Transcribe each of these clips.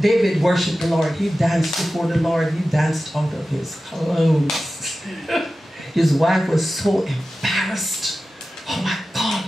David worshiped the Lord. He danced before the Lord. He danced out of his clothes. his wife was so embarrassed. Oh my God.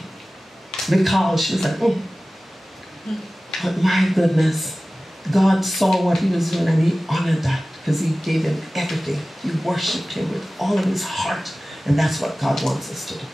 Because she was like, mm. but my goodness, God saw what he was doing and he honored that because he gave him everything. He worshiped him with all of his heart. And that's what God wants us to do.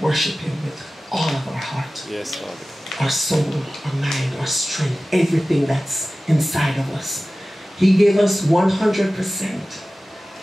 Worship him with all of our heart. Yes, Father. Our soul, our mind, our strength, everything that's inside of us. He gave us 100%.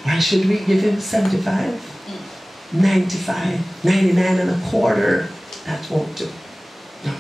Why should we give him 75? 95, 99 and a quarter? That won't do. No.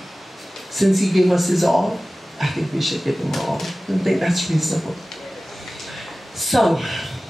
Since he gave us his all, I think we should give him all. I think that's reasonable. So,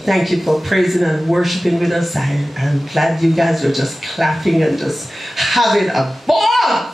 thank you for praising and worshiping with us. I, am glad you guys are just clapping and just having a ball.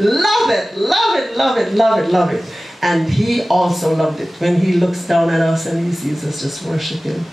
Love it, love it, love it, love it, love it. And he also loved it. When he looks down at us and he sees us just worshiping,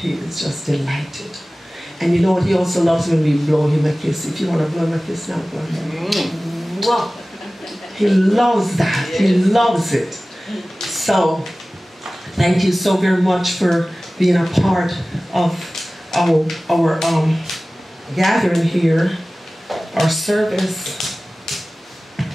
he is just delighted. And you know what he also loves when we blow him a kiss. If you want to blow him a kiss now, blow him. Mm. He loves that. He loves it. So thank you so very much for being a part of our, our um, gathering here, our service.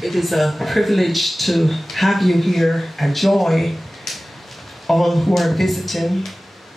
It is a privilege to have you here, a joy, all who are visiting.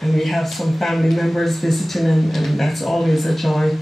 And we have some family members visiting, and, and that's always a joy.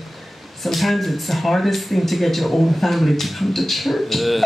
Sometimes it's the hardest thing to get your own family to come to church. Uh.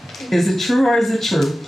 is it true or is it true?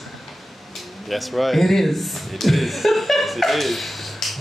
That's right. It is. It is. yes, it is.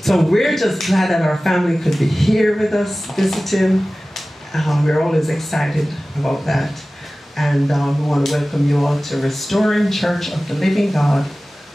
So we're just glad that our family could be here with us, visiting. Uh, we're always excited about that. And um, we want to welcome you all to Restoring Church of the Living God,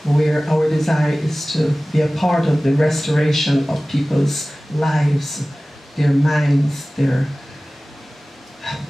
where our desire is to be a part of the restoration of people's lives, their minds, their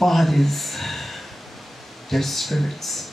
bodies, their spirits,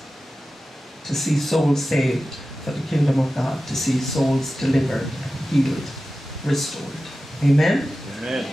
to see souls saved for the kingdom of God, to see souls delivered, healed, restored. Amen? Amen.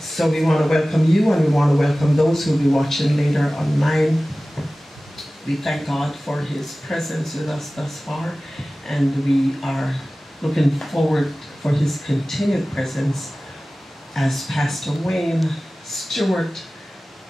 So we want to welcome you and we want to welcome those who will be watching later online we thank God for his presence with us thus far, and we are looking forward for his continued presence as Pastor Wayne Stewart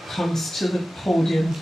comes to the podium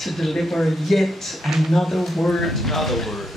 to deliver yet another word. Another word.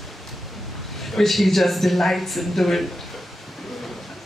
Which he just delights in doing.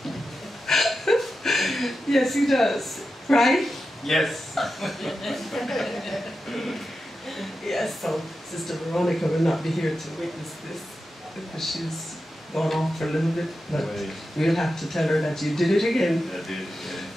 yes, he does. Right? Yes. Yes, so Sister Veronica will not be here to witness this because she's gone off for a little bit, but Wait. we'll have to tell her that you did it again. I did, yeah.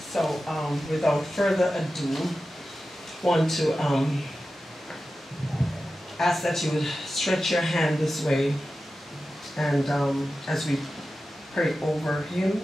So um, without further ado, want to um, ask that you would stretch your hand this way and um, as we pray over him,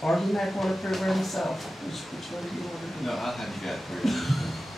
or he might want to pray over himself. Which, which one do you want to do? No, I'll have you guys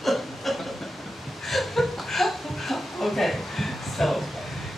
pray. okay, so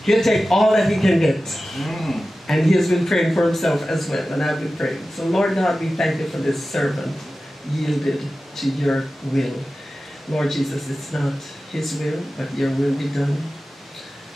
he'll take all that he can get. Mm. And he has been praying for himself as well, and I've been praying. So, Lord God, we thank you for this servant yielded to your will. Lord Jesus, it's not his will, but your will be done.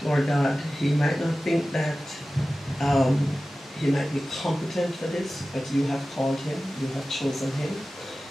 Lord God, he might not think that um, he might be competent for this, but you have called him, you have chosen him,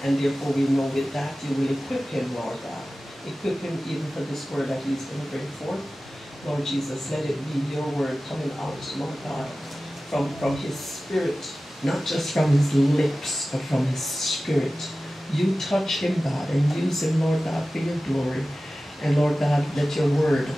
and therefore we know with that you will equip him, Lord God equip him even for this word that he's going to bring forth. Lord Jesus, let it be your word coming out, Lord God, from, from his spirit, not just from his lips, but from his spirit. You touch him, God, and use him, Lord God, for your glory. And Lord God, let your word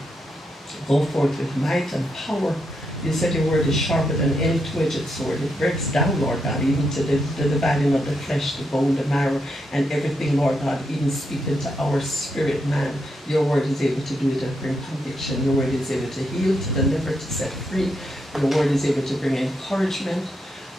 go forth with might and power you said your word is sharper than any two-edged sword. It breaks down, Lord God, even to the, the dividing of the flesh, the bone, the marrow, and everything, Lord God, even speaking to our spirit, man. Your word is able to do it and bring conviction. Your word is able to heal, to deliver, to set free. Your word is able to bring encouragement.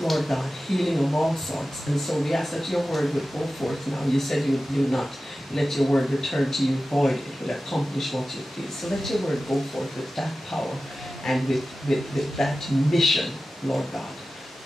Lord God, healing of all sorts. And so we ask that your word would go forth now. You said you would not let your word return to you void. It would accomplish what you please. So let your word go forth with that power and with, with, with that mission, Lord God,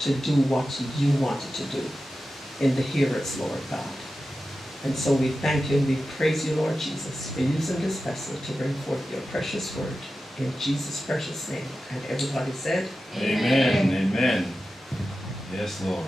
to do what you wanted to do in the hearers, Lord God. And so we thank you and we praise you, Lord Jesus, for using this vessel to bring forth your precious word. In Jesus' precious name. And everybody said, Amen. Amen. Yes, Lord.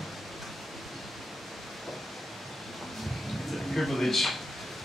It's a privilege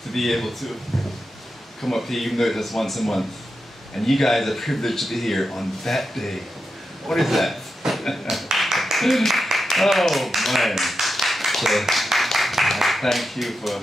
to be able to come up here, even though it's once a month. And you guys are privileged to be here on that day. What is that? oh, man. So, I thank you for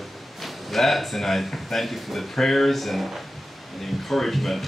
that, and I thank you for the prayers and, and the encouragement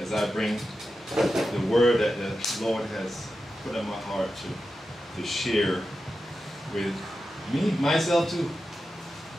as I bring the word that the Lord has put on my heart to, to share with me, myself too.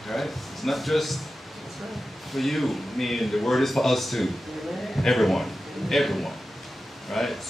Right? It's not just for you. I mean, the word is for us too. Everyone. Everyone. Right?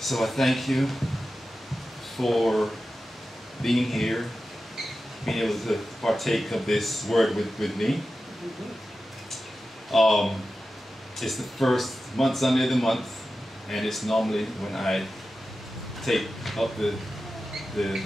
So I thank you for being here, being able to partake of this word with, with me. Um, it's the first month Sunday of the month, and it's normally when I take up the the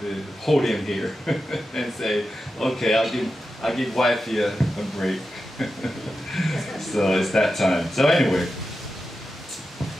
the podium here and say, okay, I'll give I'll give wifey a, a break. so it's that time. So anyway,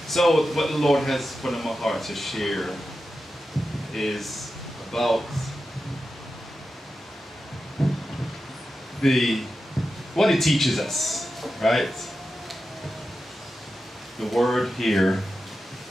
so what the Lord has put in my heart to share is about the what He teaches us, right? The word here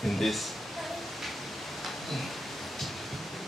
in this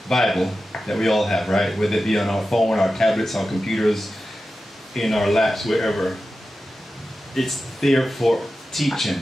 Bible that we all have, right? Whether it be on our phone, our tablets, our computers, in our laps, wherever. It's there for teaching,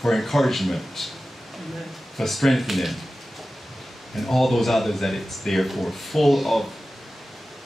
for encouragement, for strengthening, and all those others that it's there for, full of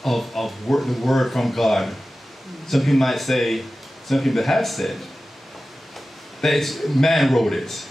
of, of word, the word from God. Some people might say, some people have said, that man wrote it.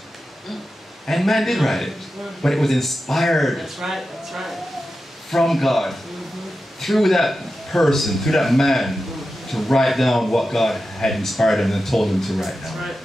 And man did write it. But it was inspired That's right, that's right. from God mm-hmm. through that person, through that man, mm-hmm. to write down what God had inspired him and told him to write down. right.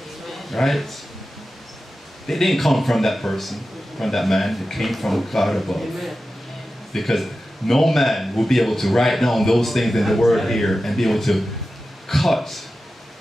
Right? It didn't come from that person, from that man. It came from God above. Amen. Because no man will be able to write down those things in the word here and be able to cut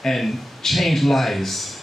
and change lives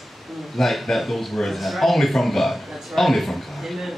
like that those words have. That's right. Only from God. That's right. Only from God. Amen.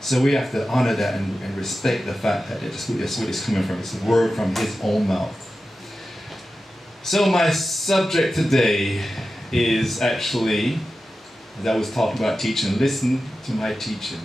So we have to honor that and, and respect the fact that it's, it's what it's coming from. It's a word from his own mouth. So my subject today is actually, as I was talking about teaching, listen to my teaching.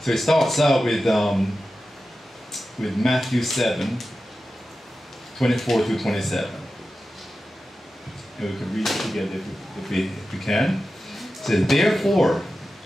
So it starts out with um, with Matthew 7, 24 through 27. And we can read it together if we, if we, if we can. It says, Therefore,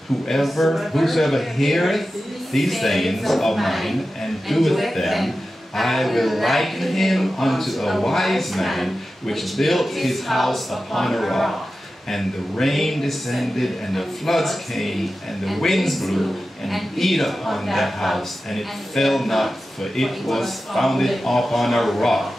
whoever whosoever heareth these sayings of mine and doeth them, I will liken him unto a wise man which built his house upon a rock. And the rain descended, and the floods came, and the winds blew, and beat upon that house, and it fell not, for it was founded upon a rock.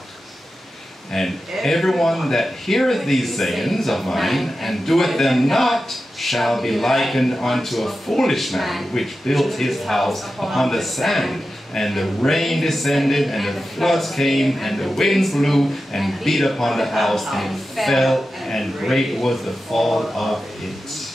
And everyone that heareth these sayings of mine, and doeth them not, shall be likened unto a foolish man, which built his house upon the sand. And the rain descended, and the floods came, and the winds blew, and beat upon the house, and it fell, and great was the fall of it.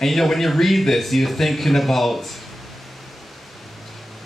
And you know, when you read this, you're thinking about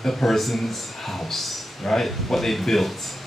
a person's house, right? What they built.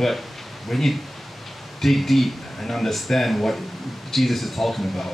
But when you dig deep and understand what Jesus is talking about,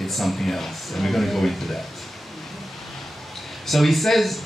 it's something else. And we're going to go into that. So he says,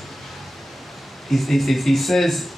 he, he, he- says,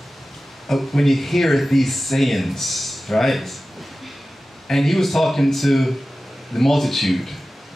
uh, when you hear these sayings, right? And he was talking to the multitude,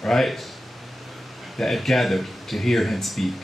right? That had gathered to hear him speak.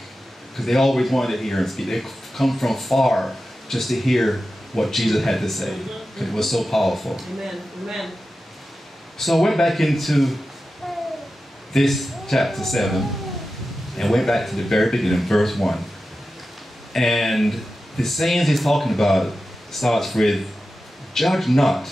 Because they always wanted to hear him speak. They come from far just to hear what Jesus had to say. Mm-hmm. It was so powerful. Amen. Amen. So I went back into this chapter 7 and went back to the very beginning, verse 1. And the sayings he's talking about starts with, Judge not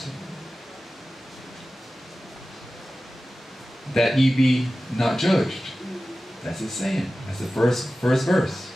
that ye be not judged. Mm-hmm. That's his saying. That's the first, first verse.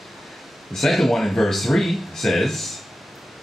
The second one in verse 3 says,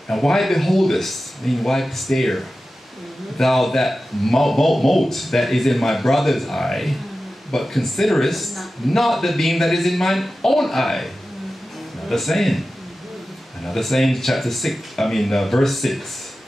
And why beholdest, meaning why stare, mm-hmm. thou that mo- mo- mote that is in my brother's eye, mm-hmm. but considerest not the beam that is in mine own eye. Mm-hmm. Another saying. Another saying, chapter 6, I mean, uh, verse 6.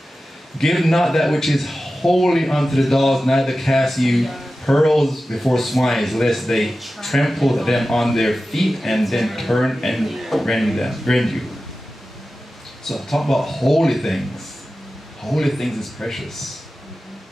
Give not that which is holy unto the dogs, neither cast you pearls before swines, lest they trample them on their feet and then turn and rend them, rend you. So talk about holy things. Holy things is precious,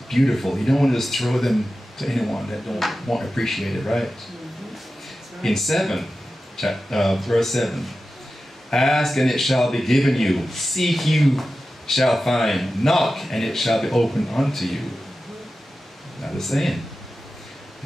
beautiful. You don't want to just throw them to anyone that don't won't appreciate it, right? In seven, uh, verse seven, ask and it shall be given you. Seek you shall find. Knock and it shall be opened unto you. Another saying.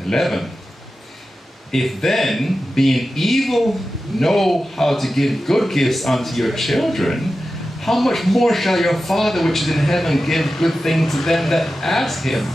Eleven. If then, being evil, know how to give good gifts unto your children, how much more shall your Father which is in heaven give good things to them that ask him?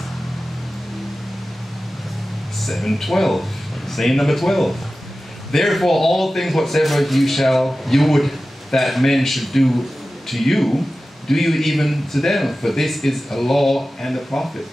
712. Saying number 12. Therefore all things whatsoever you shall you would that men should do to you, do you even to them, for this is a law and a prophet.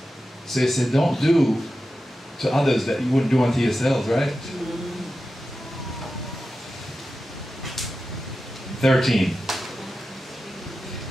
So he said, don't do to others that you wouldn't do unto yourselves, right? Mm-hmm. 13.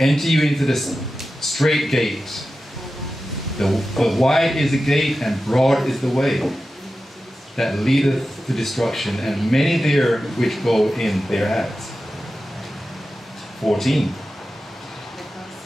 Enter you into this straight gate. The, for wide is the gate and broad is the way that leadeth to destruction, and many there which go in thereat. 14.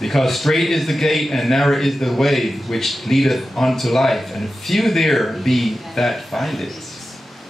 Because straight is the gate and narrow is the way which leadeth unto life, and few there be that find it.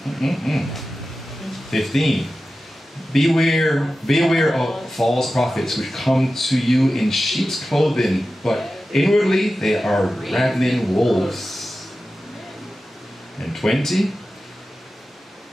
Mm-mm-mm. 15. Beware, beware of false prophets which come to you in sheep's clothing, but inwardly they are ravening wolves. And 20.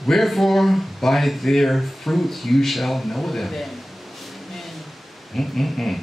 Wherefore by their fruit you shall know them. Mm-mm-mm.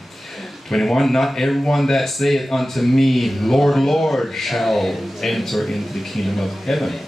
21 Not everyone that saith unto me, Lord, Lord, shall enter into the kingdom of heaven,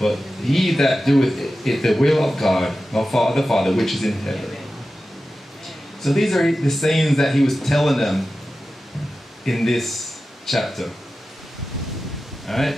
but he that doeth it the will of God, my Father, the Father, which is in heaven. So these are the sayings that he was telling them in this chapter. Alright?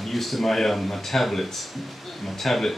I'm used to my um, my tablet. My tablet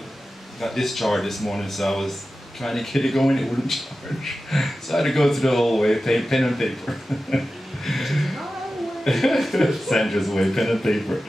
got discharged this morning, so I was trying to get it going. It wouldn't charge, so I had to go through the whole way, pen, pen and paper. Sandra's way, pen and paper.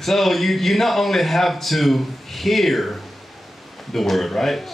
So you you not only have to hear the word, right,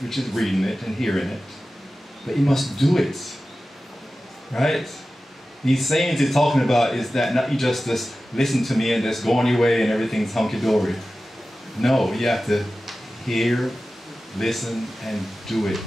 which is reading it and hearing it, but you must do it, right? These sayings he's talking about is that not you just just listen to me and just go on your way and everything's hunky dory. No, you have to hear, listen, and do it.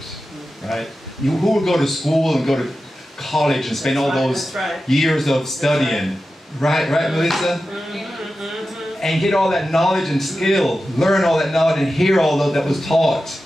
Right? You who would go to school and go to college and spend all those right. years of studying. Right, right, Melissa? Mm-hmm, mm-hmm. And get all that knowledge and skill, learn all that knowledge and hear all that that was taught.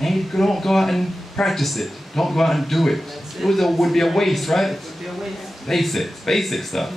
And you don't go out and practice it. Don't go out and do it. That's It was a, would be a waste, right? It would be a waste. Basics, basic stuff.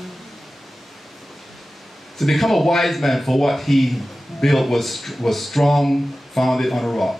To become a wise man for what he built was was strong, founded on a rock.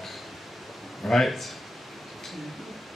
Right?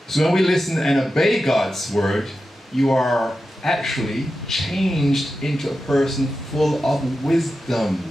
So when we listen and obey God's word, you are actually changed into a person full of wisdom.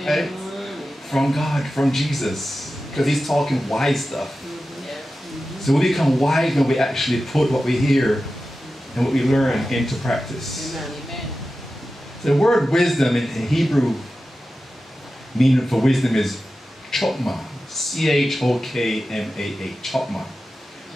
Okay? From God, from Jesus. Because he's talking wise stuff. So we become wise when we actually put what we hear and what we learn into practice. Amen. The word wisdom in Hebrew meaning for wisdom is chokmah, C-H-O-K-M-A-A, chokmah.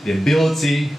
The ability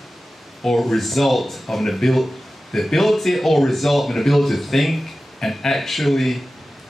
or result of an ability, the ability or result of an ability to think and actually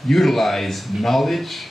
utilize knowledge,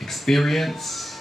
experience,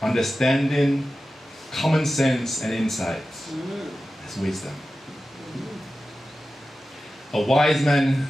understanding, common sense, and insights. That's wisdom. A wise man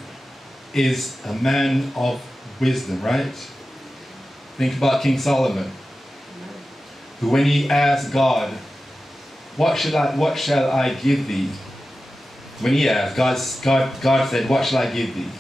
is a man of wisdom, right? Think about King Solomon, who when he asked God, "What shall I? What shall I give thee?" When he asked, God, God, God said, "What shall I give thee?"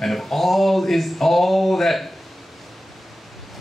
And of all is all that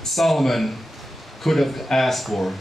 Solomon could have asked for, right.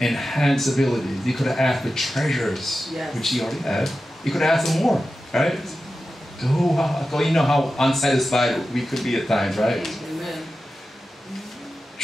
enhanced abilities. He could have asked for treasures, Yes. which he already had. He could have asked for more, right? Oh, you know how unsatisfied we could be at times, right?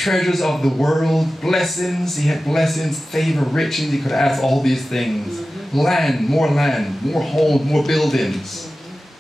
Treasures of the world, blessings. He had blessings, favor, riches. He could ask all these things. Land, more land, more homes, more buildings,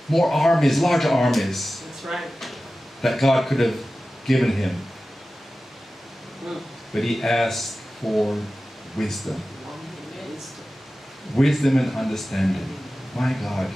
more armies, larger armies That's right. that God could have given him. Mm. But he asked for wisdom. Wisdom and understanding. My God.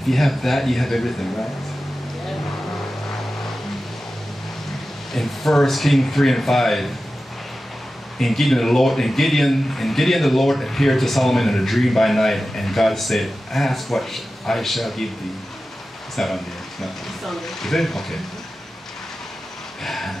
If you have that, you have everything, right? In First King 3 and 5, in Gideon the Lord, in Gideon, in Gideon the Lord appeared to Solomon in a dream by night, and God said, Ask what I shall give thee. It's not on there. It's not. Sunday. Is it? Okay.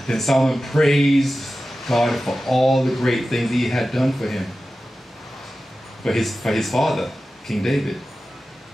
Then Solomon praised God for all the great things he had done for him. For his, for his father, King David.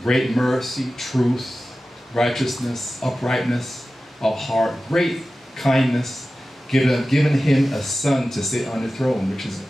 Great mercy, truth, righteousness, uprightness of heart, great kindness, given, given him a son to sit on the throne, which is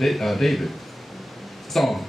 uh, David. Solomon.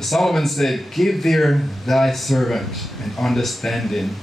Solomon said, Give there thy servant an understanding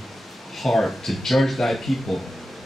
heart to judge thy people.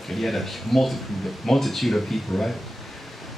And he had a multitude, multitude of people, right?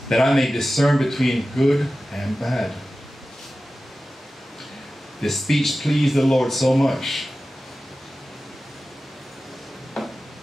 That I may discern between good and bad. This speech pleased the Lord so much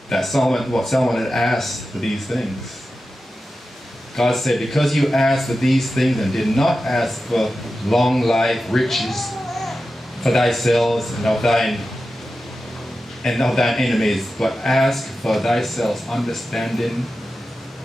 that Solomon, what Solomon had asked for these things. God said, Because you asked for these things and did not ask for long life, riches for thyself and of thine and of thine enemies, but ask for thyself understanding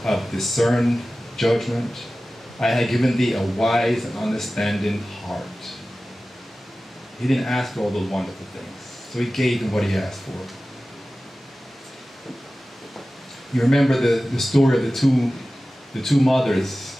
of discerned judgment. I have given thee a wise and understanding heart. He didn't ask for all those wonderful things, so he gave him what he asked for. You remember the, the story of the two the two mothers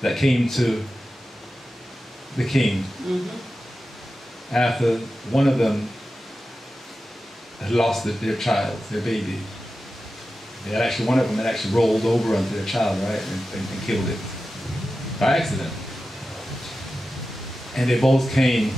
that came to the king Mm-hmm. after one of them had lost their, child, their baby. They had actually one of them had actually rolled over onto their child, right, and, and, and killed it by accident. And they both came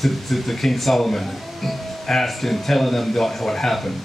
to, to, to King Solomon, asking, telling them what, what happened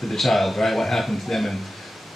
to the child, right? What happened to them, and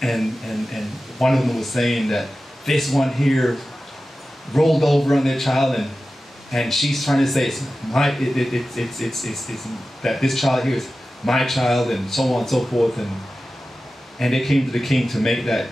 and and and one of them was saying that this one here rolled over on their child and and she's trying to say it's my it, it, it's, it's, it's, it's, it's that this child here is my child and so on and so forth. And and they came to the king to make that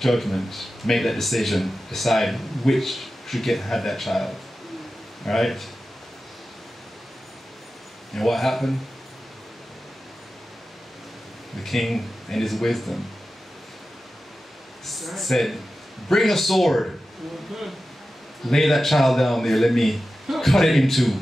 judgment make that decision decide which should get have that child right? And what happened the king and his wisdom. Said bring a sword. Mm-hmm. lay that child down there. Let me cut it in two.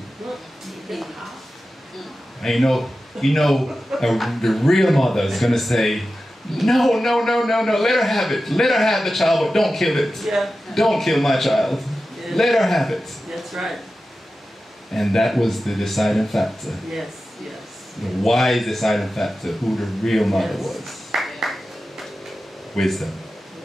And you know you know a, the real mother is going to say no no no no no. Let her have it. Let her have the child but don't kill it. Yeah. don't kill my child. Yeah. let her have it. That's right. And that was the deciding factor Yes. Yes. the wise deciding factor who the real mother Yes. was wisdom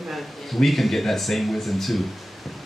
Amen. so we can get that same wisdom too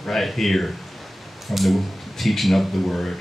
right here from the teaching of the word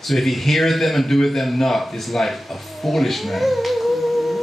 so if he heareth them and doeth them not it's like a foolish man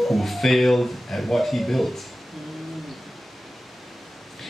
who failed at what he built mm.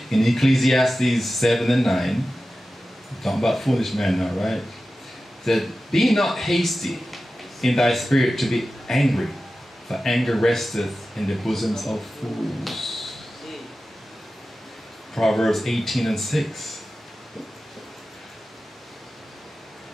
in ecclesiastes 7 and 9 talking about foolish men now right said be not hasty in thy spirit to be angry for anger resteth in the bosoms of fools Proverbs 18 and 6.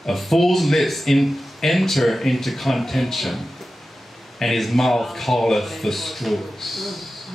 A fool's lips in, enter into contention, and his mouth calleth for strokes.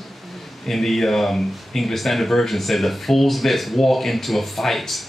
In the um, English Standard Version says, A fool's lips walk into a fight,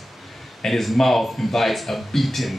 and his mouth invites a beating,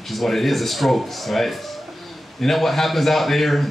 which is what it is, a strokes, right? You know what happens out there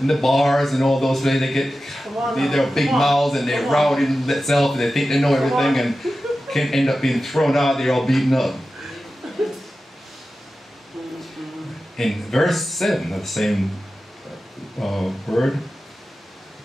in the bars and all those places? They get Come on. they, now. big mouths and they're rowdy themselves and they think they know everything and can end up being thrown out they're all beaten up. in verse 7 of the same uh, word,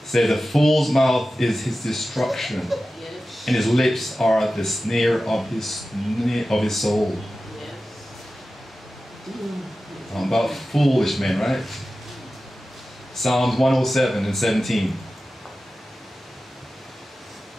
says, A fool's mouth is his destruction, and his lips are the snare of his, of his soul. Um, about foolish men, right? Psalms 107 and 17.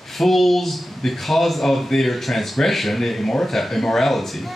Fools, because of their transgression, their immorality,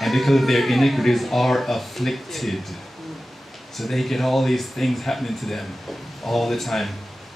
and because of their iniquities, are afflicted. So they get all these things happening to them all the time,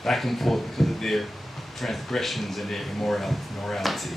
back and forth, because of their transgressions and their immorality.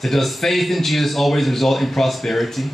So does faith in Jesus always result in prosperity,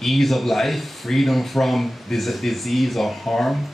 ease of life, freedom from disease or harm?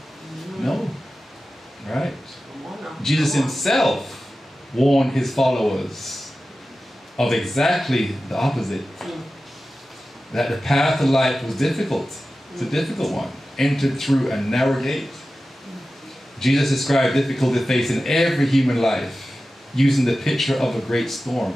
No. Right? Jesus himself warned his followers of exactly the opposite. That the path of life was difficult. It's a difficult one. Entered through a narrow gate. Jesus described difficulty faced in every human life using the picture of a great storm.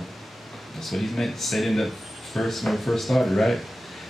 That's what he meant said in the first when we first started, right?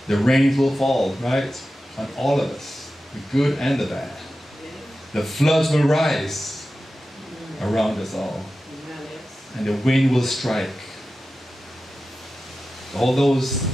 The rains will fall, right? On all of us, the good and the bad. The floods will rise around us all and the wind will strike. All those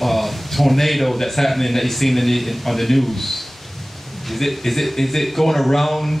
uh, tornado that's happening that you've seen in the, in, on the news. Is it, is, it, is it going around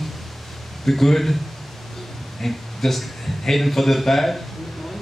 the good and just heading for the bad?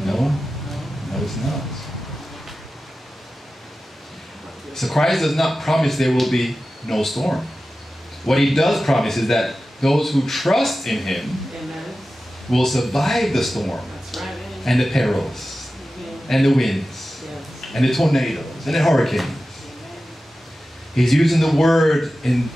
No. No, it's not. So Christ does not promise there will be no storm. What he does promise is that those who trust in him will survive the storm right, and the perils and the winds yes. and the tornadoes and the hurricanes. He's using the word in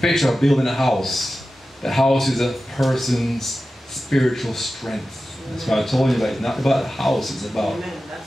picture of building a house. The house is a person's spiritual strength. That's why I told you about it's not about the house, it's about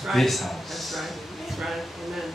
right. this house. That's right. That's right. Amen.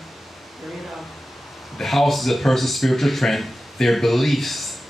The house is a person's spiritual strength, their beliefs,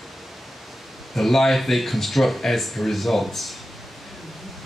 the life they construct as a result.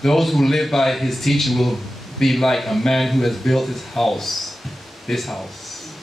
Those who live by his teaching will be like a man who has built his house, this house,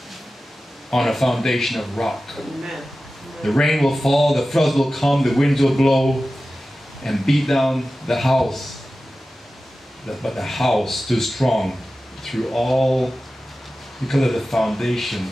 on a foundation of rock. Amen. The rain will fall, the floods will come, the winds will blow and beat down the house. But the house stood strong through all because of the foundation.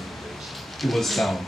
It was sound.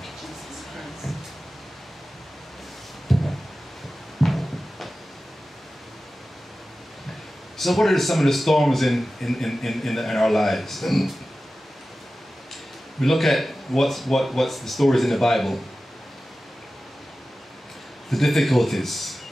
So, what are some of the storms in, in, in, in, in, our lives? we look at what's, what, what's the stories in the Bible, the difficulties.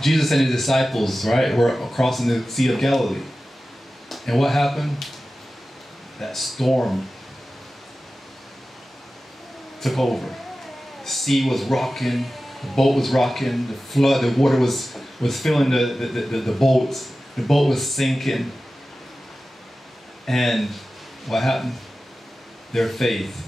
Jesus and his disciples, right, were crossing the Sea of Galilee. And what happened? That storm took over. The sea was rocking, the boat was rocking, the flood, the water was, was filling the, the, the, the boats the boat was sinking. And what happened? Their faith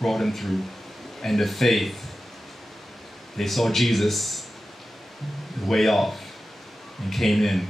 brought them through. And the faith, they saw Jesus way off and came in.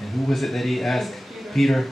And who was it that he asked? Peter.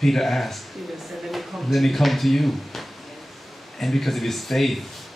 Peter asked, Let me come to you. And because of his faith,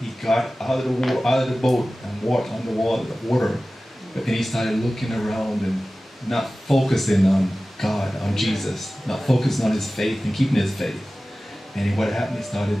he got out of the, out of the boat and walked on the water, water but then he started looking around and not focusing on God, on Jesus, not focusing on his faith and keeping his faith. And what happened? He started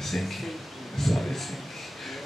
sinking. He started sinking.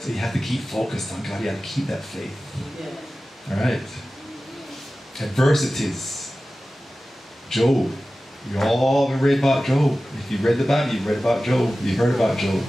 So you have to keep focused on God. You have to keep that faith. All right. Adversities. Job. You all have read about Job. If you read the Bible, you've read about Job. You've heard about Job.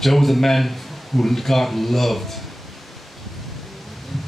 Job was a man who God loved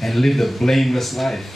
and lived a blameless life.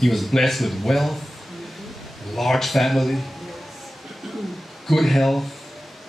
He was blessed with wealth, a large family, good health,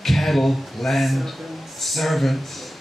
cattle, land, servants.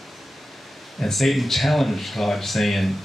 And Satan challenged God, saying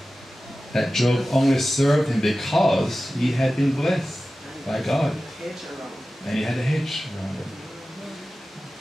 that Job only served him because he had been blessed by God. And he had a hedge around him.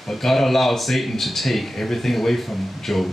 But God allowed Satan to take everything away from Job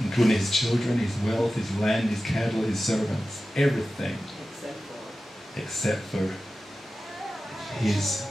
including his children, his wealth, his land, his cattle, his servants, everything except for, his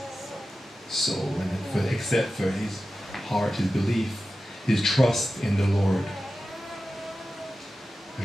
soul, and for, except for his heart, his belief, his trust in the Lord.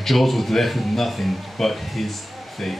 Joseph was left with nothing but his faith.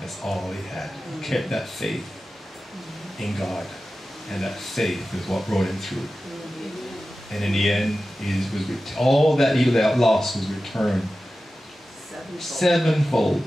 That's all he had. He kept that faith in God. And that faith is what brought him through. And in the end, he was all that he lost was returned sevenfold.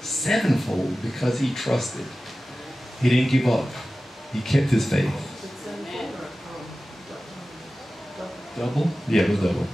Sevenfold because he trusted. He didn't give up. He kept his faith. Double? Yeah, it was double.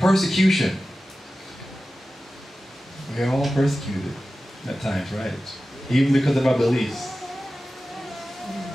Persecution. We are all persecuted at times, right? Even because of our beliefs.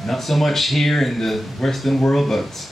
Not so much here in the Western world, but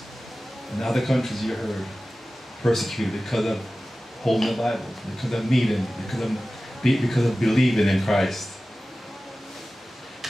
in other countries you heard persecuted because of holding the Bible, because of meeting, because of because of believing in Christ.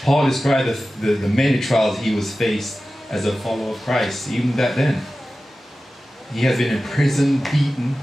Paul described the, the, the many trials he was faced as a follower of Christ, even back then. He has been in prison, beaten,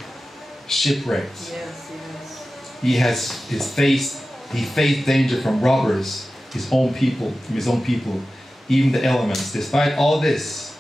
shipwrecked. Yes, yes. He has his faced he faced danger from robbers, his own people, from his own people, even the elements. Despite all this,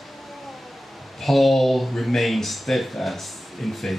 Paul remains steadfast in faith.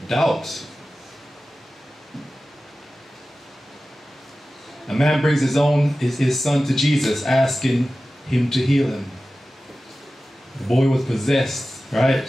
Mm-hmm. Doubt. A man brings his own his, his son to Jesus, asking him to heal him. The boy was possessed, right,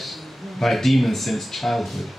by demons since childhood.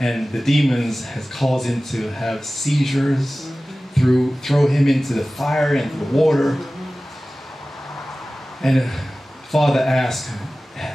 And the demons has caused him to have seizures, through throw him into the fire and the water. And the father asked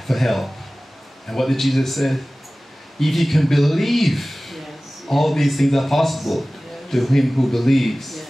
for help. And what did Jesus say? If you can believe, Yes. all these things are possible to him who believes. Yes.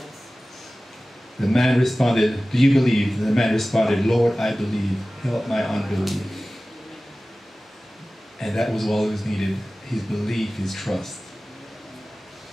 The man responded, Do you believe? The man responded, Lord, I believe. Help my unbelief. And that was all that was needed his belief, his trust.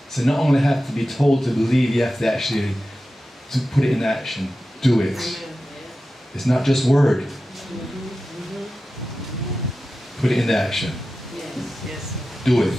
So not only have to be told to believe, you have to actually to put it in action. Do it. It's not just word. Mm-hmm. Mm-hmm. Put it into action. Yes. Yes. Do it.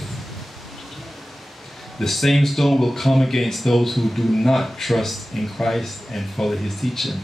The same stone will come against those who do not trust in Christ and follow his teaching.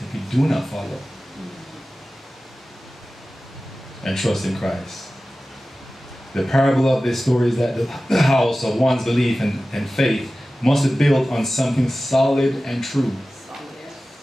If you do not follow and trust in Christ. The parable of this story is that the house of one's belief and, and faith must be built on something solid and true,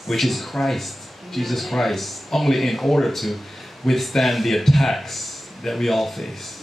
which is Christ, Jesus Christ, only in order to withstand the attacks that we all face.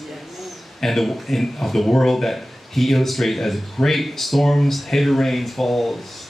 And the, in, of the world that he illustrates as great storms, heavy rain falls,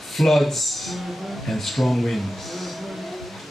floods, mm-hmm. and strong winds.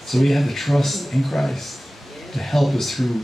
So we have to trust in Christ to help us through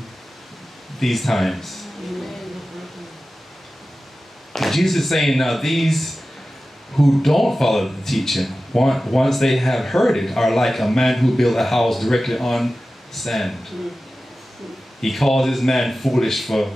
these times. Jesus is saying now these who don't follow the teaching, once they have heard it, are like a man who built a house directly on sand. Mm-hmm. He calls this man foolish for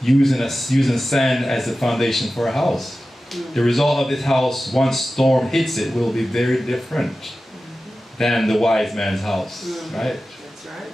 using, a, using sand as the foundation for a house. Mm-hmm. The result of this house, once storm hits it, will be very different mm-hmm. than the wise man's house, mm-hmm. right? That's right.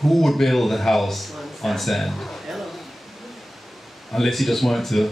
Who would build a house on sand? Unless he just wanted to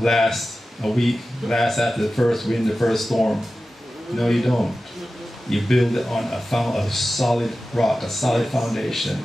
last a week, last after the first wind, the first storm. No, you don't. You build it on a, found, a solid rock, a solid foundation.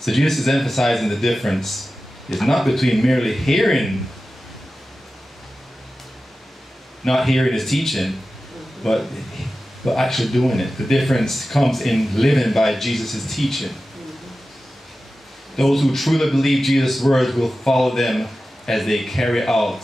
So Jesus is emphasizing the difference is not between merely hearing, not hearing his teaching, but but actually doing it. The difference comes in living by Jesus' teaching. Those who truly believe Jesus' words will follow them as they carry out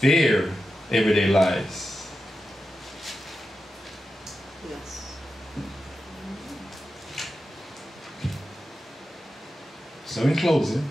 their everyday lives. Yes. So, in closing,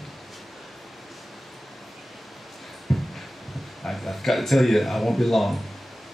I, I've got to tell you, I won't be long.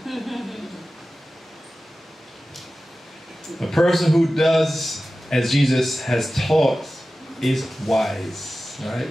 A person who does as Jesus has taught is wise, right?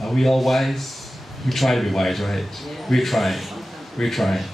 Are we all wise? We try to be wise, right? We're trying. We're trying.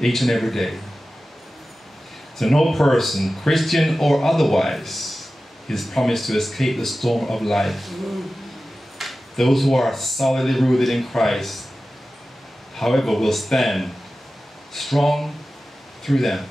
Each and every day. So no person, Christian or otherwise, his promise to escape the storm of life. Those who are solidly rooted in Christ, however, will stand strong through them.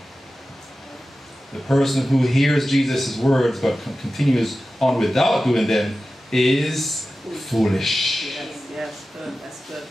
The person who hears Jesus' words but con- continues on without doing them is foolish. Yes, yes, good, that's good.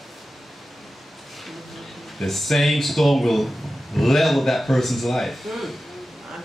The same storm will level that person's life. Mm,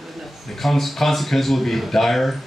goodness. The cons- consequence will be dire,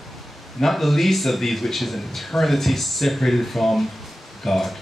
not the least of these, which is an eternity separated from God.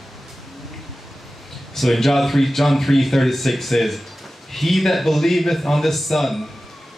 So in John 3, John 3 36 says, He that believeth on the Son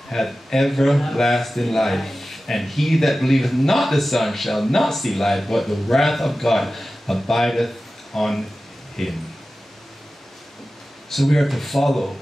hath everlasting life, and he that believeth not the Son shall not see life, but the wrath of God abideth on him. So we are to follow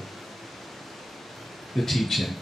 the teaching,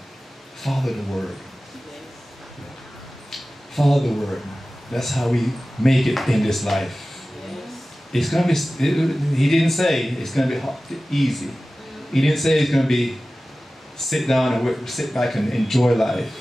follow the word. Follow the word. That's how we make it in this life. It's gonna be. it- he didn't say it's gonna be hard, easy. He didn't say it's gonna be sit down and wi- sit back and enjoy life.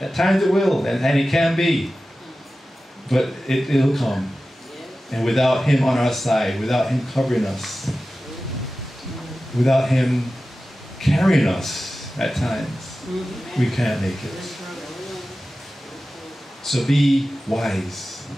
At times it will, and, and it can be, but it, it'll come. And without Him on our side, without Him covering us, without Him carrying us at times, mm-hmm. we can't make it. So be wise.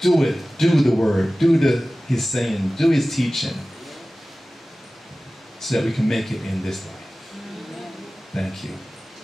Do it. Do the word. Do the his saying. Do his teaching. So that we can make it in this life. Thank you.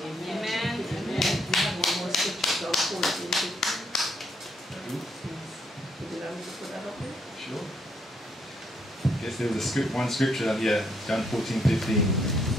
Amen. One more scripture, John 14, 15. Did I put that up there? Sure. Guess there was a script, one scripture that here, John 14, 15.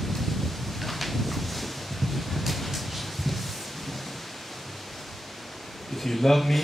If you love me,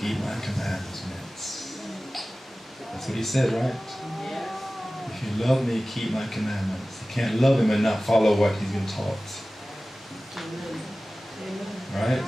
keep my commandments. That's what he said, right? If you love me, keep my commandments. You can't love him and not follow what he's been taught. Right?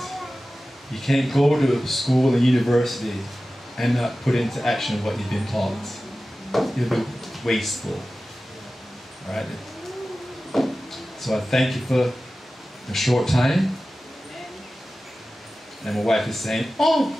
You can't go to school and university and not put into action what you've been taught. You'll be wasteful. Right? So I thank you for a short time. And my wife is saying, Oh,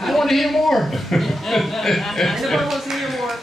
I want to hear more. Anyone wants to hear more?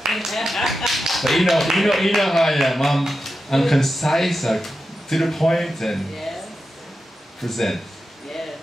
But you know, you know, you know how I am. I'm, I'm concise, I'm to the point, and Yes, present. yes.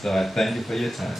So I thank you for your time.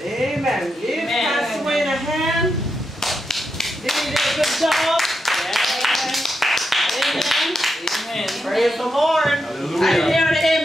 Amen. Give Amen. Pastor Wayne a hand. Did he do a good job? Yes. Amen. Amen. Praise the Lord. I Hallelujah.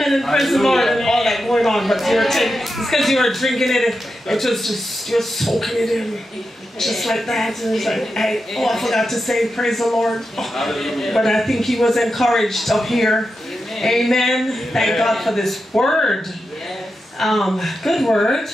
Didn't hear the amen and praise the Lord and all that going on, but you're taking, it's because you were drinking it. It was just, you're soaking it in. Just like that. And it's like, I, oh, I forgot to say praise the Lord. Hallelujah. But I think he was encouraged up here. Amen. Amen. Thank God for this word. Yes. Um, good word.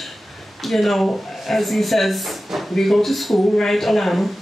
You know, as he says, we go to school, right, Alana,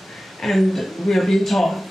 and we are being taught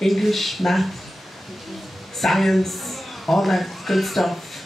English, math, science, all that good stuff.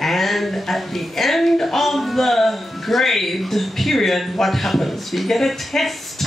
And at the end of the grade period, what happens? We get a test,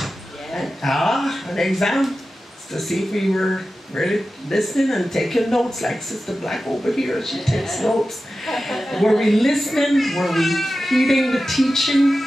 and, ah, an exam, to see if we were really listening and taking notes, like Sister Black over here, she takes notes. Were we listening? Were we heeding the teaching?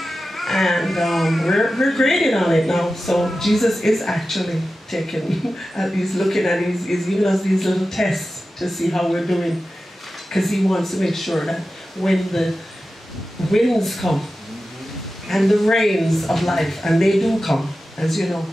And um, we're, we're grading on it now. So Jesus is actually taking, he's looking at, he's, he's giving us these little tests to see how we're doing. Because he wants to make sure that when the winds come and the rains of life, and they do come, as you know,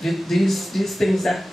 these, these things that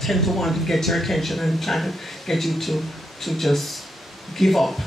tend to want to get your attention and try to get you to, to just give up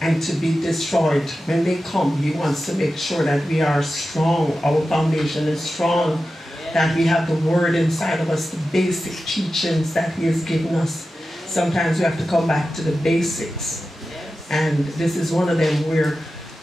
and to be destroyed. When they come, He wants to make sure that we are strong, our foundation is strong, that we have the Word inside of us, the basic teachings that He has given us. Sometimes we have to come back to the basics. And this is one of them where,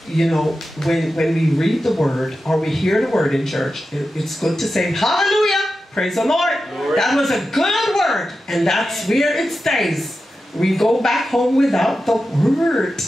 you know, when, when we read the Word or we hear the Word in church, it- it's good to say, Hallelujah! Praise the Lord! That was a good word, and that's where it stays. We go back home without the Word.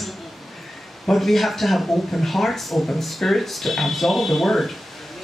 But we have to have open hearts, open spirits to absorb the word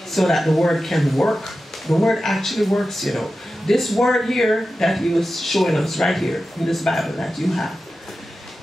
so that the word can work The word actually works, you know. This word here that he was showing us right here in this Bible that you have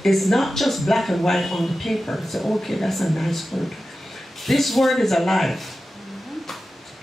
is not just black and white on the paper. So, okay, that's a nice word. This word is alive.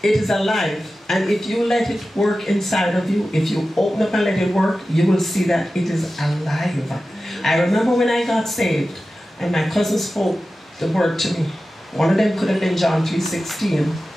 It is alive. And if you let it work inside of you, if you open up and let it work, you will see that it is alive. I remember when I got saved and my cousin spoke the word to me. One of them could have been John 3.16.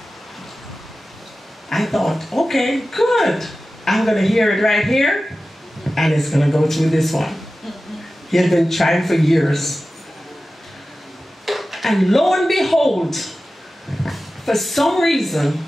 I thought, okay, good. I'm going to hear it right here, and it's going to go through this one. He had been trying for years. And lo and behold, for some reason,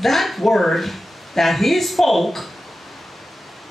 that word that he spoke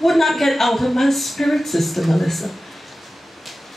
would not get out of my spirit system, Melissa.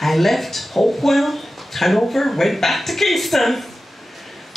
I left Hopewell, Hanover, went back to Kingston,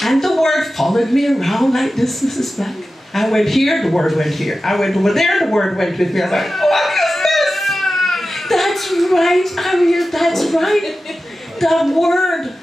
and the word followed me around like this, Mrs. Black. I went here, the word went here. I went over there, the word went with me. I was like, what is this? That's right, Ariel, that's right. That word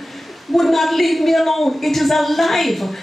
would not leave me alone. It is alive.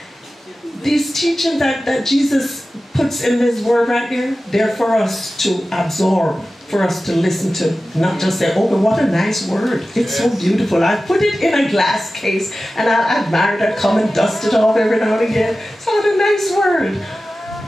These teachings that, that Jesus puts in this word right here, they're for us to absorb, for us to listen to, not just say, oh, but what a nice word. It's so beautiful. I put it in a glass case and I admire it. I come and dust it off every now and again. It's what a nice word.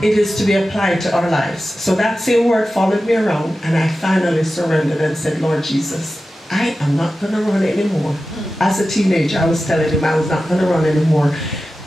It is to be applied to our lives. So that same word followed me around and I finally surrendered and said, Lord Jesus, I am not going to run anymore. As a teenager, I was telling him I was not going to run anymore.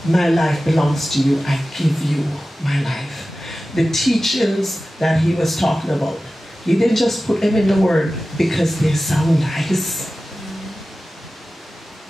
My life belongs to you. I give you my life. The teachings that he was talking about, he didn't just put them in the word because they sound nice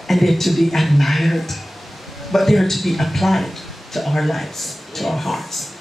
and they're to be admired, but they're to be applied to our lives, to our hearts.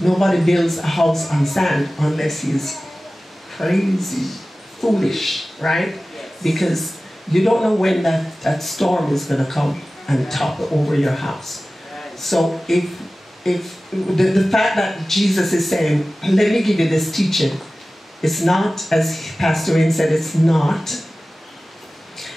Nobody builds a house on sand unless he's crazy, foolish, right? Because you don't know when that, that storm is going to come and topple over your house. So if if the, the fact that Jesus is saying, let me give you this teaching, it's not, as Pastor Wayne said, it's not.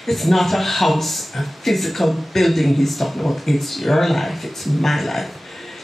It's not a house, a physical building he's talking about. It's your life, it's my life.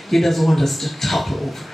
He doesn't want us to topple over.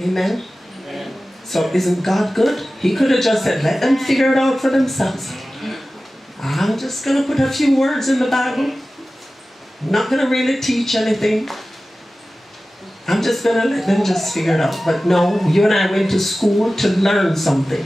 Amen? Amen. So isn't God good? He could have just said, let them figure it out for themselves. I'm just going to put a few words in the Bible. I'm not going to really teach anything. I'm just going to let them just figure it out. But no, you and I went to school to learn something.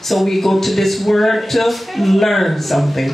So we go to this word to learn something.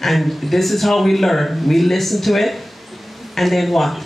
And this is how we learn. We listen to it, and then what?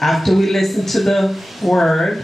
After we listen to the word,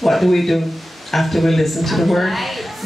what do we do after we listen to the word?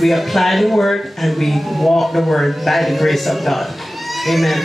We apply the word and we walk the word by the grace of God. Amen.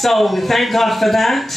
So we thank God for that.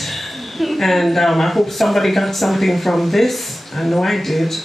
And um, I hope somebody got something from this. I know I did.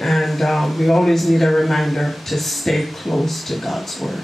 And um, we always need a reminder to stay close to God's word.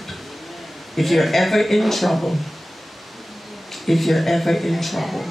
If you're ever in trouble, if you're ever in trouble,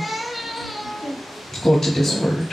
go to this word.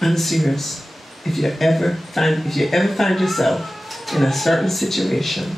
I'm serious. If you ever find if you ever find yourself in a certain situation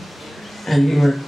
and you're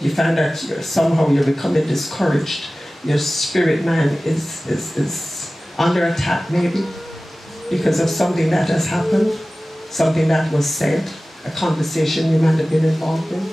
you find that you're somehow you're becoming discouraged, your spirit man is, is, is under attack maybe because of something that has happened, something that was said, a conversation you might have been involved in.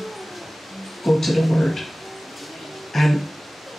Go to the word. And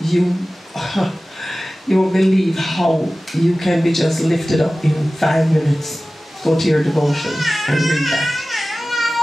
you you won't believe how you can be just lifted up in five minutes. Go to your devotions and read that.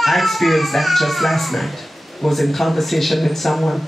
I experienced that just last night. Was in conversation with someone,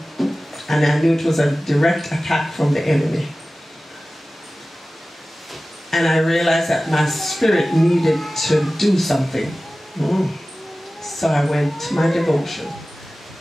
and I knew it was a direct attack from the enemy. And I realized that my spirit needed to do something. Mm. So I went to my devotion,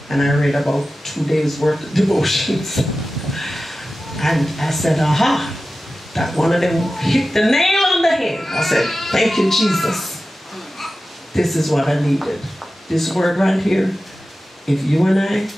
and I read about two days worth of devotions. And I said, aha, that one of them hit the nail on the head. I said, thank you, Jesus. This is what I needed. This word right here. If you and I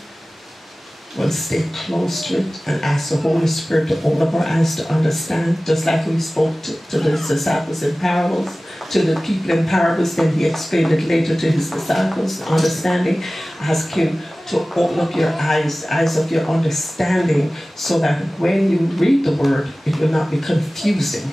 will stay close to it and ask the Holy Spirit to open up our eyes to understand, just like we spoke to, to the disciples in parables, to the people in parables, then he explained it later to his disciples, understanding, ask him to open up your eyes, eyes of your understanding, so that when you read the word, it will not be confusing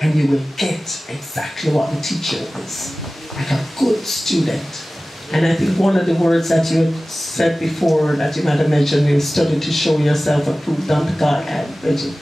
and you will get exactly what the teacher is, like a good student. And I think one of the words that you said before that you might have mentioned is study to show yourself approved unto God and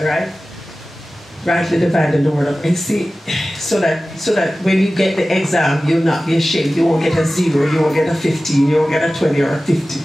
right? Rightly dividing the word of and see so that so that when you get the exam you'll not be ashamed. You won't get a zero, you won't get a 15, you won't get a 20 or a 50.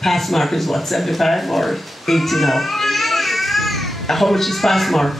Pass mark is what, 75 or 80 now? Uh, how much is pass mark?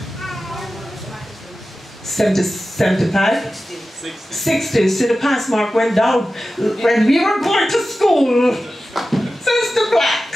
70, 75? 60. See, the pass mark went down when we were going to school. Sister Black.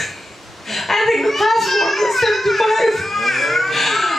I think the pass mark was 75.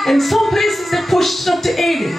And some places they pushed it up to 80.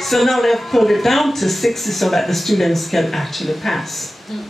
So now they've pulled it down to 60 so that the students can actually pass. Hmm.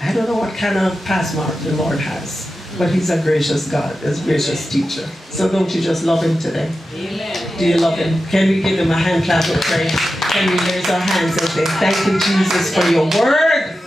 I don't know what kind of pass mark the Lord has, but He's a gracious God, a gracious teacher. So don't you just love Him today? Amen. Do you love him? Can we give him a hand clap of praise? Can we raise our hands and say, Thank you, Jesus, for your word?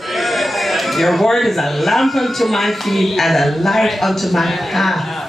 Your word is a lamp unto my feet and a light unto my path.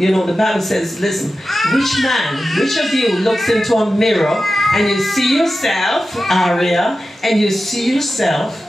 You know, the Bible says, listen, which man, which of you looks into a mirror and you see yourself, Aria, and you see yourself,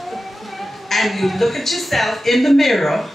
and you look at yourself in the mirror,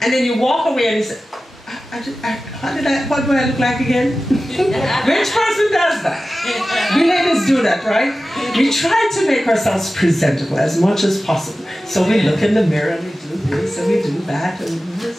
and then you walk away and you say, I, I, I, how did I, what do I look like again? Which person does that? We ladies do that, right? We try to make ourselves presentable as much as possible. So we look in the mirror and we do this and we do that and.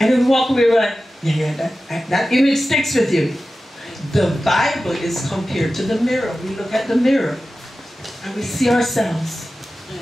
And then we walk away, we're like, yeah, yeah, that, that image sticks with you. The Bible is compared to the mirror. We look at the mirror and we see ourselves.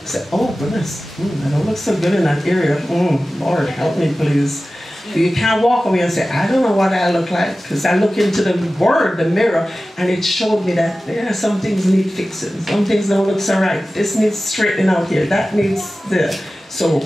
Say, oh goodness, mm, I don't look so good in that area. Mm, Lord, help me, please. You can't walk away and say, I don't know what I look like, because I look into the word, the mirror, and it showed me that yeah, some things need fixing, some things don't look so right. This needs straightening out here, that needs the. So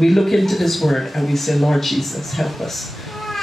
we look into this word and we say, Lord Jesus, help us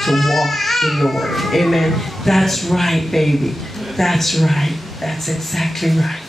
to walk in your word. Amen. That's right, baby. That's right. That's exactly right.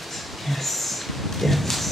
Yes. Yes.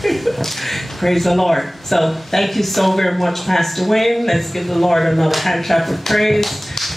Praise the Lord. So thank you so very much, Pastor Wayne. Let's give the Lord another hand clap of praise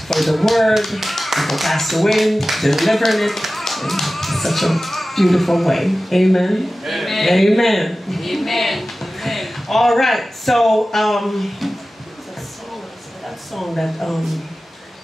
for the word for Pastor Wayne delivering it in such a beautiful way. Amen. Amen. Amen. Amen. All right. So um, that song, that song that um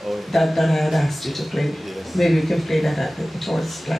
Oh, that, that I had asked you to play. Yes. Maybe we can play that at the like